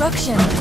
destruction.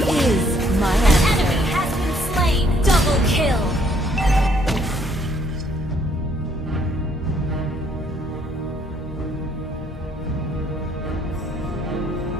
Is my answer. Enemy has been slain. Double kill.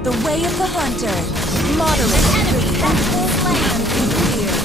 The way of the hunter. Moderate, Enemy has been slain.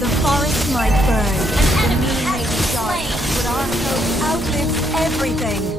The forest might burn, the enemy has been slain. but our hope outlives everything.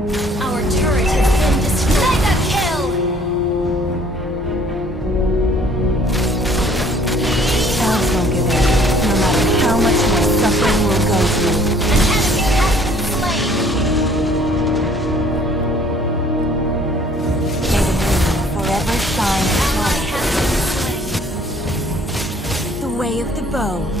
Way of the bow, An enemy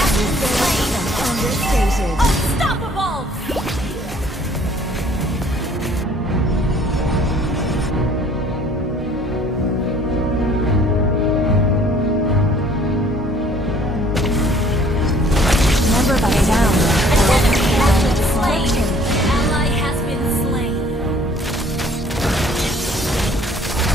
has been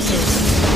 understated.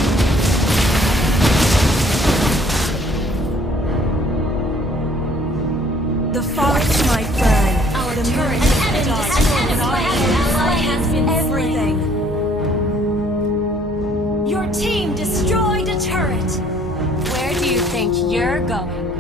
The forest might burn. Our the turret moon an may enemy dark, has been our slain. Ally has been everything. Your team destroyed a turret. Where do you think you're going?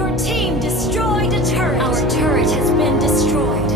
Your team destroyed a turret. Our turret has been destroyed.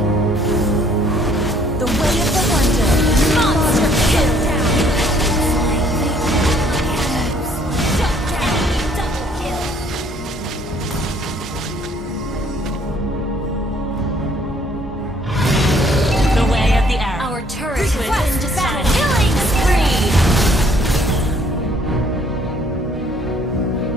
The way of the